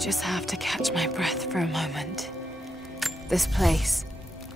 Just have to catch my breath for a moment. This place,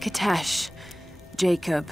Kitezh, Jacob,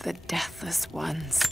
the Deathless Ones.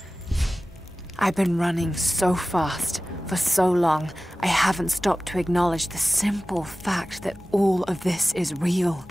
I've been running so fast for so long, I haven't stopped to acknowledge the simple fact that all of this is real.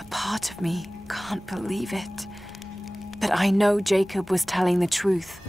A part of me can't believe it. But I know Jacob was telling the truth.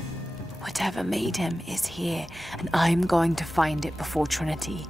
Whatever made him is here, and I'm going to find it before Trinity.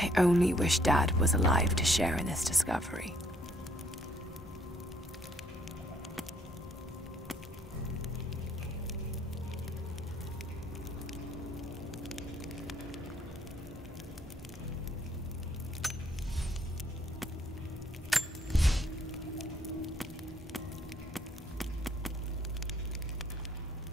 I only wish Dad was alive to share in this discovery.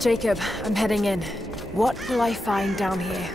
Jacob, I'm heading in. What will I find down here?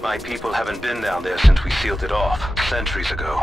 My people haven't been down there since we sealed it off, centuries ago.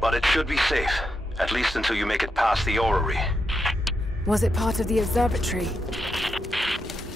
But it should be safe, at least until you make it past the orrery. Was it part of the observatory?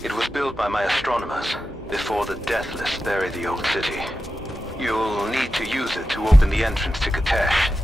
It was built by my astronomers, before the Deathless buried the old city. You'll need to use it to open the entrance to Kitezh.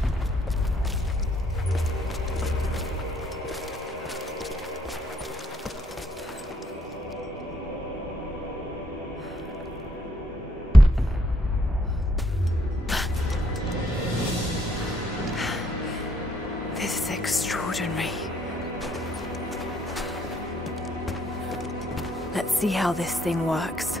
See how this thing works.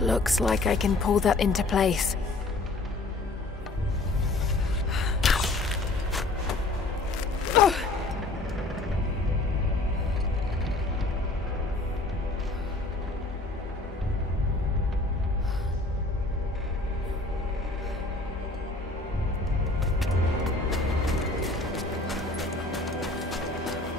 Looks like I can pull that into place.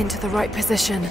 Into the right position.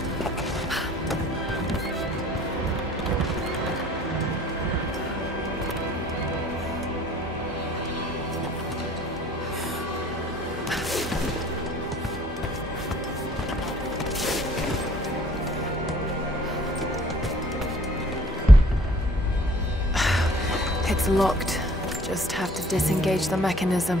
Locked. Just have to disengage the mechanism.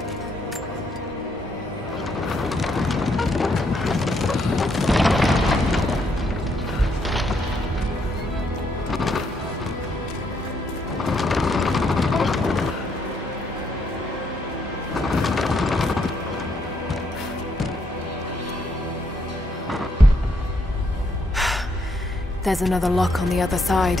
There's another lock on the other side.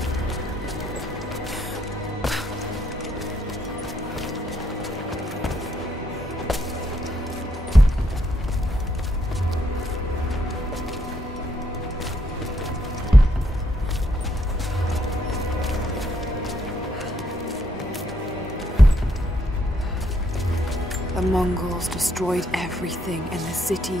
Mongols destroyed everything and the city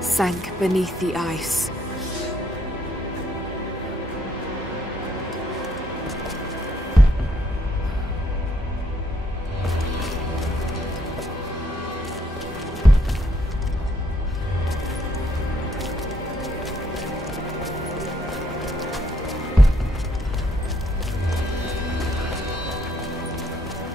sank beneath the ice.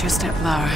Watch your step, Lara.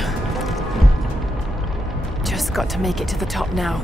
Just got to make it to the top now.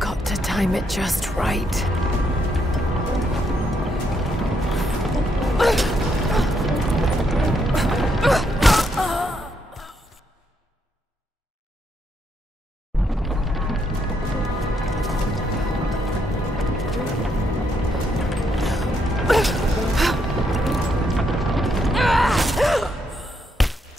Got to time it just right.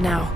Now.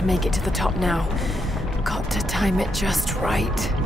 To make it to the top now. Got to time it just right.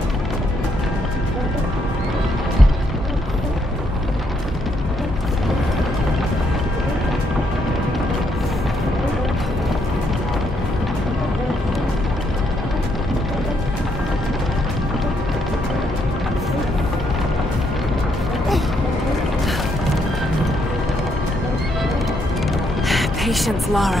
Lara.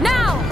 Now!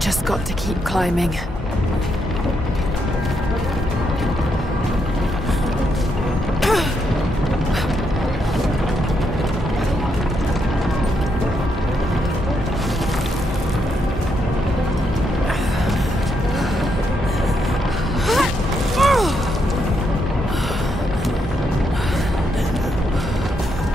Just got to keep climbing.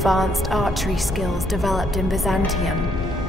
Advanced archery skills developed in Byzantium.